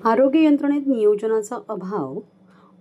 आरोग्य यंत्रणेत नियोजनाचा अभाव.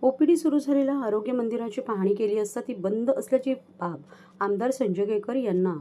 ओपीडी सुरू झालेल्या आरोग्य मंदिराची पाहणी केली असता ती बंद असल्याची बाब आमदार संजय केकर यांना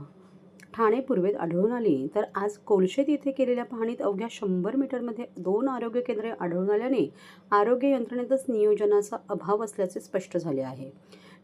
ठाणे पूर्वेत आढळून आली. तर आज कोलशेत येथे केलेल्या पाहणीत अवघ्या शंभर मीटरमध्ये दोन आरोग्य केंद्रे आढळून आल्याने आरोग्य यंत्रणेतच नियोजनाचा अभाव असल्याचे स्पष्ट झाले आहे.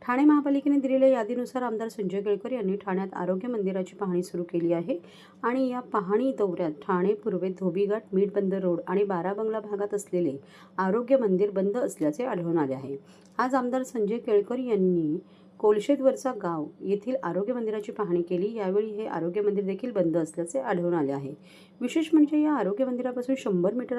ठाणे महापालिकेने दिलेल्या यादीनुसार आमदार संजय केळकर यांनी ठाण्यात आरोग्य मंदिराची पाहणी सुरू केली आहे. आणि या पाहणी दौऱ्यात ठाणे पूर्वे धोबीघाट मीठ रोड आणि बाराबंगला भागात असलेले आरोग्य मंदिर बंद असल्याचे आढळून आले आहे. आज आमदार संजय केळकर यांनी कोलशेतवरचा गाव येथील आरोग्य मंदिराची पाहणी केली. यावेळी हे आरोग्य मंदिर देखील बंद असल्याचे आढळून आले आहे. विशेष म्हणजे या आरोग्य मंदिरापासून शंभर मीटर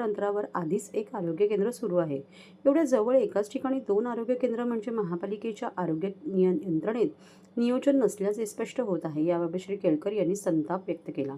अंतरावर आधीच एक आरोग्य केंद्र सुरू आहे. एवढ्या जवळ एकाच ठिकाणी दोन आरोग्य केंद्र म्हणजे महापालिकेच्या आरोग्य निय यंत्रणेत नियोजन नसल्याचे स्पष्ट होत आहे. याबाबत श्री केळकर यांनी संताप व्यक्त केला.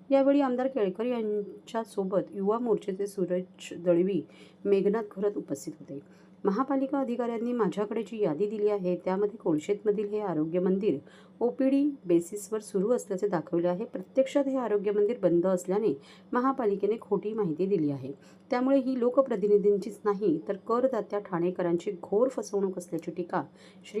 यावेळी आमदार केळकर यांच्यासोबत युवा मोर्चाचे सूरज दळवी मेघनाथ घोरत उपस्थित होते. महापालिका अधिकाऱ्यांनी माझ्याकडे जी यादी दिली आहे त्यामध्ये कोळशेतमधील हे आरोग्य मंदिर ओ पी डी बेसिसवर सुरू असल्याचे दाखवले आहे. प्रत्यक्षात हे आरोग्य मंदिर बंद असल्याने महापालिकेने खोटी माहिती दिली आहे. त्यामुळे ही लोकप्रतिनिधींचीच नाही तर करदात्या ठाणेकरांची घोर फसवणूक असल्याची टीका श्री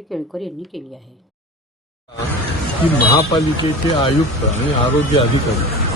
केळकर यांनी केली आहे. की महापालिकेचे आयुक्त आणि आरोग्य अधिकारी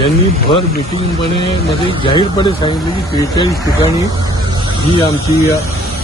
यांनी भर मिटिंगपणे मध्ये जाहीरपणे सांगितले की त्रेचाळीस ठिकाणी ही आमची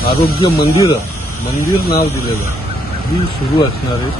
आरोग्य मंदिरं मंदिर नाव दिलेलं आहे, ही सुरू असणार आहे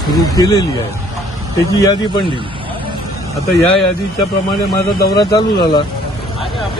सुरू केलेली आहे. त्याची यादी पण दिली. आता या यादीच्या प्रमाणे माझा दौरा चालू झाला.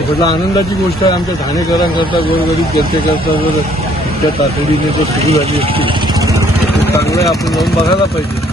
म्हटलं आनंदाची गोष्ट आहे आमच्या ठाणेकरांकरता गोरगरीब जनतेकरता जर इतक्या तातडीने जर सुरू झाली असती ते चांगलं आहे आपण जाऊन बघायला पाहिजे.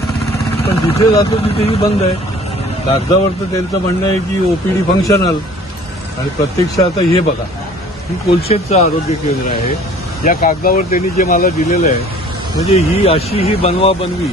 पण जिथे जातो तिथेही बंद आहे. कागदावर तर त्यांचं म्हणणं आहे की ओपीडी फंक्शनल आणि प्रत्यक्ष आता हे बघा ही कोलशेतचं आरोग्य केंद्र आहे. या कागदावर त्यांनी जे मला दिलेलं आहे म्हणजे ही अशी ही बनवा बनवी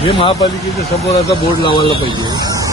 हे महापालिकेच्या समोर आता बोर्ड लावायला पाहिजे.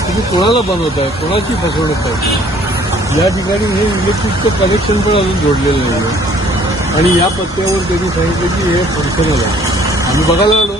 तुम्ही कोणाला बनवत आहे कोणाची फसवणूक करताय? या ठिकाणी हे इलेक्ट्रिकचं कनेक्शन पण अजून जोडलेलं नाही आहे आणि या पत्त्यावर त्यांनी सांगितलं की हे फंक्शनल आहे. आम्ही बघायला आलो.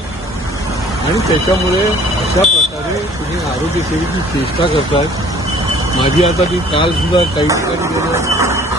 आणि त्याच्यामुळे अशा प्रकारे तुम्ही आरोग्य सेवेची चेष्टा करताय. माझी आता मी काल सुद्धा काही ठिकाणी गेलो.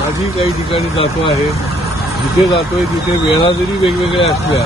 आजही काही ठिकाणी जातो आहे. जिथे जातोय तिथे वेळा जरी वेगवेगळ्या असल्या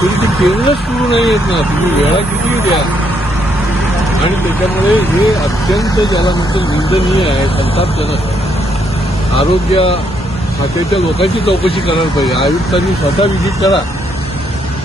तरी ती केंद्रच सुरू नाही येत ना. तुम्ही वेळा कितीही द्या. आणि त्याच्यामुळे हे अत्यंत ज्याला म्हणतो निंदनीय आहे संतापजनक आहे. आरोग्य खात्याच्या लोकांची चौकशी करायला पाहिजे. आयुक्तांनी स्वतः विजिट करा.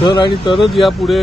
तर आणि तरच यापुढे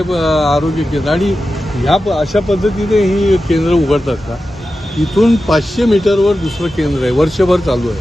आरोग्य केंद्र. आणि ह्या प- अशा पद्धतीने ही केंद्र उघडतात का? इथून पाचशे मीटरवर दुसरं केंद्र आहे. वर्षभर चालू आहे.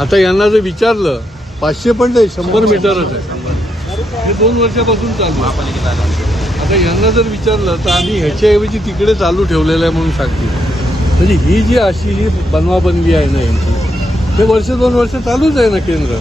आता यांना जर विचारलं पाचशे पण नाही शंभर मीटरच आहे. हे दोन वर्षापासून चालू आहे. आता यांना जर विचारलं तर आम्ही ह्याच्याऐवजी तिकडे चालू ठेवलेलं आहे म्हणून सांगतील. म्हणजे ही जी अशी ही बनवाबनवी आहे ना यांची ते वर्ष दोन वर्ष चालूच आहे ना केंद्र.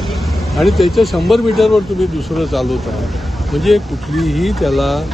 आणि त्याच्या शंभर मीटरवर तुम्ही दुसरं चालवता. म्हणजे कुठलीही त्याला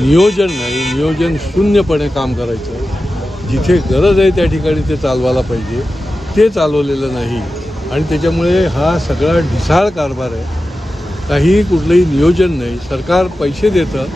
नियोजन नाही नियोजन शून्यपणे काम करायचं. जिथे गरज आहे त्या ठिकाणी ते चालवायला पाहिजे. ते चालवलेलं नाही. आणि त्याच्यामुळे हा सगळा ढिसाळ कारभार आहे. काही कुठलंही नियोजन नाही. सरकार पैसे देतं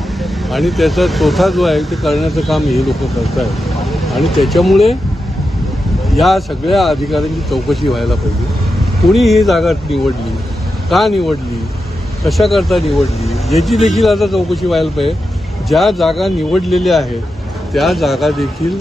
आणि त्याचा चौथा जो आहे ते करण्याचं काम हे लोक करत आहेत आणि त्याच्यामुळे या सगळ्या अधिकाऱ्यांची चौकशी व्हायला पाहिजे. कोणी ही जागा निवडली का निवडली कशाकरता निवडली याची देखील आता चौकशी व्हायला पाहिजे. ज्या जागा निवडलेल्या आहेत त्या जागा देखील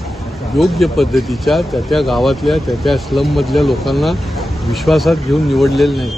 योग्य पद्धतीच्या त्या त्या गावातल्या त्या त्या स्लममधल्या लोकांना विश्वासात घेऊन निवडलेलं नाही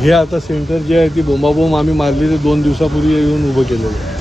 हे आता सेंटर जे आहे ती बोंबाबोंब आम्ही मारली ते दोन दिवसापूर्वी येऊन उभं केलेलं आहे.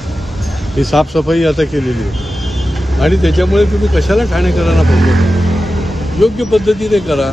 ही साफसफाई आता केलेली आहे. आणि त्याच्यामुळे तुम्ही कशाला ठाणेकरांना फसवता योग्य पद्धतीने करा.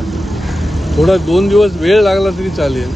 थोडा दोन दिवस वेळ लागला तरी चालेल.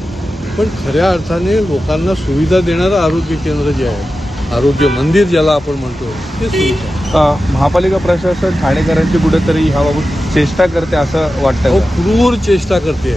पण खऱ्या अर्थाने लोकांना सुविधा देणारं आरोग्य केंद्र जे आहे आरोग्य मंदिर ज्याला आपण म्हणतो ते सुरू महापालिका प्रशासन ठाणेकरांची कुठेतरी ह्याबाबत चेष्टा करते असं वाटतं का? क्रूर चेष्टा करते.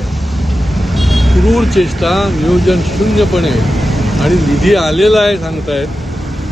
क्रूर चेष्टा नियोजन शून्यपणे. आणि निधी आलेला आहे सांगतायत.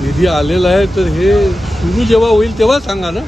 निधी आलेला आहे तर हे सुरू जेव्हा होईल तेव्हा सांगा ना.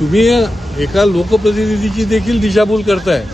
तुम्ही एका लोकप्रतिनिधीची देखील दिशाभूल करताय.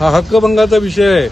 हा हक्कभंगाचा विषय आहे.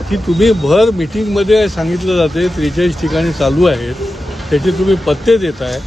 की तुम्ही भर मिटिंगमध्ये सांगितलं जाते त्रेचाळीस ठिकाणी चालू आहेत त्याचे तुम्ही पत्ते देताय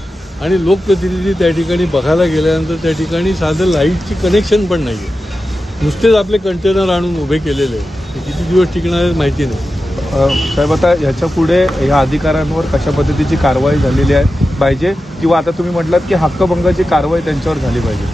आणि लोकप्रतिनिधी त्या ठिकाणी बघायला गेल्यानंतर त्या ठिकाणी साधं लाईटची कनेक्शन पण नाही आहे नुसतेच आपले कंटेनर आणून उभे केलेले आहेत. ते किती दिवस टिकणार आहेत माहिती नाही. साहेब आता ह्याच्या पुढे या अधिकाऱ्यांवर कशा पद्धतीची कारवाई झालेली आहे पाहिजे? किंवा आता तुम्ही म्हटलात की हक्कभंगाची कारवाई त्यांच्यावर झाली पाहिजे?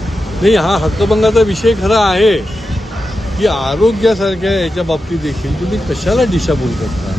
नाही हा हक्कभंगाचा विषय खरा आहे. की आरोग्यासारख्या याच्या बाबतीत देखील तुम्ही कशाला दिशाभूल करता?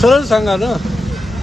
सरळ सांगा ना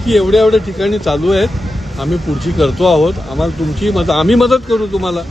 की एवढ्या एवढ्या ठिकाणी चालू आहेत आम्ही पुढची करतो आहोत आम्हाला तुमची मदत आम्ही मदत करू तुम्हाला.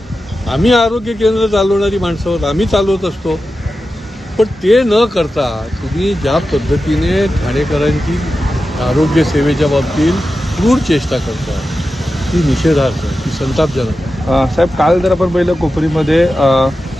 आम्ही आरोग्य केंद्र चालवणारी माणसं आहोत आम्ही चालवत असतो. पण ते न करता तुम्ही ज्या पद्धतीने ठाणेकरांची आरोग्य सेवेच्या बाबतीत क्रूर चेष्टा करता ती निषेधार्थ ती संतापजनक आहे. साहेब काल जर आपण पहिलं कोपरीमध्ये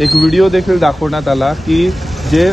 एक व्हिडिओ देखील दाखवण्यात आला की जे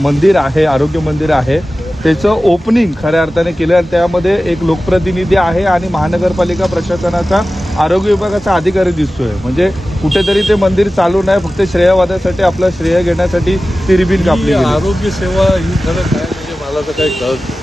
मंदिर आहे आरोग्य मंदिर आहे त्याचं ओपनिंग खऱ्या अर्थाने केलं आणि त्यामध्ये एक लोकप्रतिनिधी आहे आणि महानगरपालिका प्रशासनाचा आरोग्य विभागाचा अधिकारी दिसतोय. म्हणजे कुठेतरी ते मंदिर चालू नाही फक्त श्रेयवादासाठी आपलं श्रेय घेण्यासाठी ती रिबीन कापली आरोग्य सेवा ही खरं काय म्हणजे मला तर काही कळत नाही.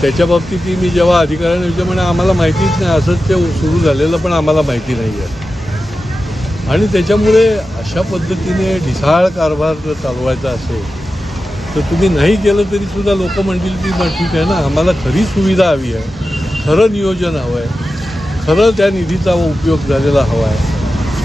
त्याच्या बाबतीत मी जेव्हा अधिकाऱ्यांना विचार म्हणे आम्हाला माहितीच नाही असंच ते सुरू झालेलं पण आम्हाला माहिती नाही आहे आणि त्याच्यामुळे अशा पद्धतीने ढिसाळ कारभार जर चालवायचा असेल तर तुम्ही नाही केलं तरी सुद्धा लोक म्हणतील की मग ठीक आहे ना आम्हाला खरी सुविधा हवी आहे खरं नियोजन हवं आहे खरं त्या निधीचा उपयोग झालेला हवा आहे.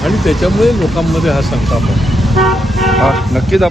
आणि त्याच्यामुळे लोकांमध्ये हा संताप आहे. नक्कीच आपण